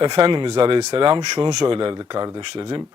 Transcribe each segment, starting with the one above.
Efendimiz Aleyhisselam şunu söylerdi kardeşlerim.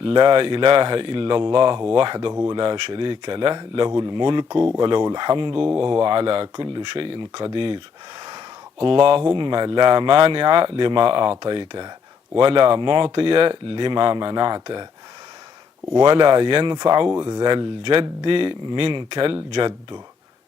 La ilahe illallah vahdehu la şerike leh, lehul mulku ve lehul hamdu ve huve ala kulli şeyin kadir. Allahumme la mani'a lima a'tayte ve la mu'tiye lima mena'te ve la yenfa'u zel ceddi minkel ceddu.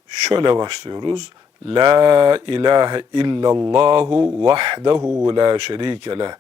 Şöyle başlıyoruz. La ilahe illallahu vahdehu la şerike leh.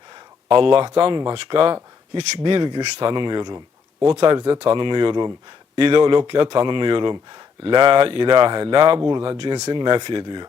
Allah'tan başka hiçbir güç tanımıyorum. Otorite tanımıyorum. İdeologya tanımıyorum. La ilahe la burada cinsin nefy ediyor.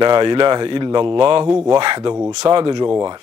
La ilahe illallahu vahdehu sadece o var.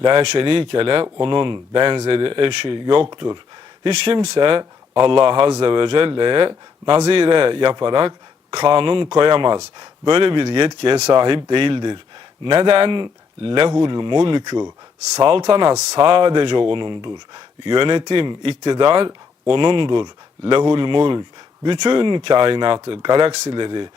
La şerikele onun benzeri eşi yoktur. Hiç kimse Allah Azze ve Celle'ye nazire yaparak kanun koyamaz. Böyle bir yetkiye sahip değildir. Neden? Lehul mulku. Saltana sadece O'nundur. Yönetim, iktidar O'nundur. Lehul mulk. Bütün kainatı, galaksileri,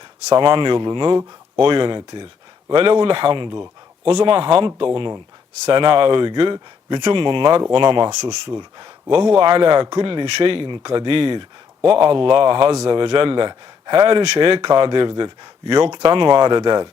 samanyolunu O yönetir. Ve lehul hamdu. O zaman hamd da O'nun. Sena övgü, bütün bunlar O'na mahsustur. Ve hu ala kulli şeyin kadir. O Allah Azze ve Celle her şeye kadirdir. Yoktan var eder.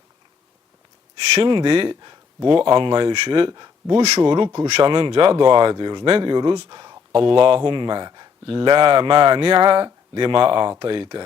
Şimdi bu anlayışı, bu şuuru kuşanınca dua ediyoruz. Ne diyoruz? Allahümme la mani'a lima a'tayte.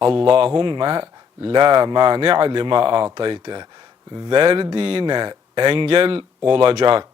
Allahümme la mani'a lima a'tayte. Verdiğine engel olacak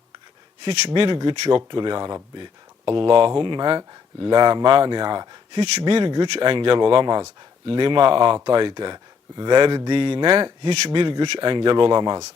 hiçbir güç yoktur ya Rabbi. Allahümme la mani'a. Hiçbir güç engel olamaz. Lima atayte. Verdiğine hiçbir güç engel olamaz.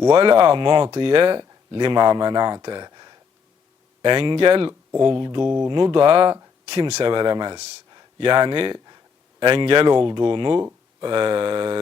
Ve la mu'tiye lima mena'te. Engel olduğunu da kimse veremez. Yani engel olduğunu e,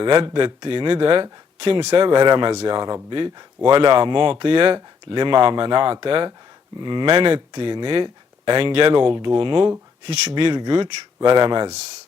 reddettiğini de kimse veremez ya Rabbi. Ve la mu'tiye lima mena'te men ettiğini, engel olduğunu hiçbir güç veremez.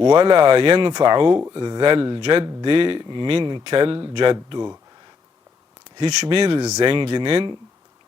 Ve la yenfa'u zel ceddi minkel ceddu. Hiçbir zenginin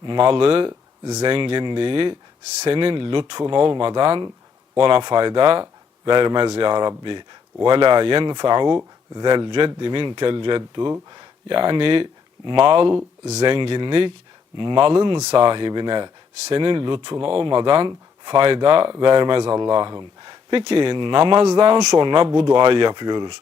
malı, zenginliği senin lütfun olmadan ona fayda vermez ya Rabbi. La yenfa'u zel ceddi minkel ceddu. Yani mal, zenginlik malın sahibine senin lütfun olmadan fayda vermez Allah'ım. Peki namazdan sonra bu duayı yapıyoruz.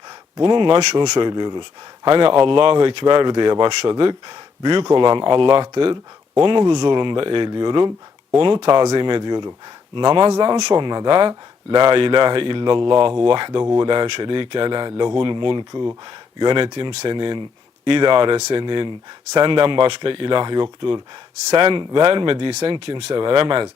Bununla şunu söylüyoruz. Hani Allahu Ekber diye başladık. Büyük olan Allah'tır. Onun huzurunda eğiliyorum. Onu tazim ediyorum. Namazdan sonra da La ilahe illallahu vahdehu la şerike le lehul mulku yönetim senin, idare senin, senden başka ilah yoktur. Sen vermediysen kimse veremez.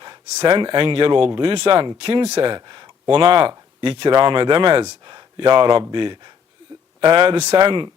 Sen engel olduysan kimse ona ikram edemez. Ya Rabbi eğer sen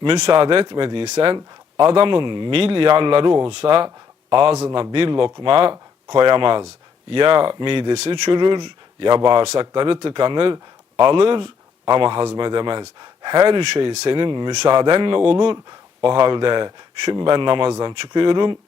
müsaade etmediysen adamın milyarları olsa ağzına bir lokma koyamaz. Ya midesi çürür ya bağırsakları tıkanır alır ama hazmedemez. Her şey senin müsaadenle olur. O halde şimdi ben namazdan çıkıyorum.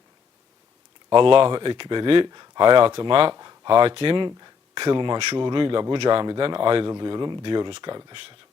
Allahu Ekber'i hayatıma hakim kılma şuuruyla bu camiden ayrılıyorum diyoruz kardeşler.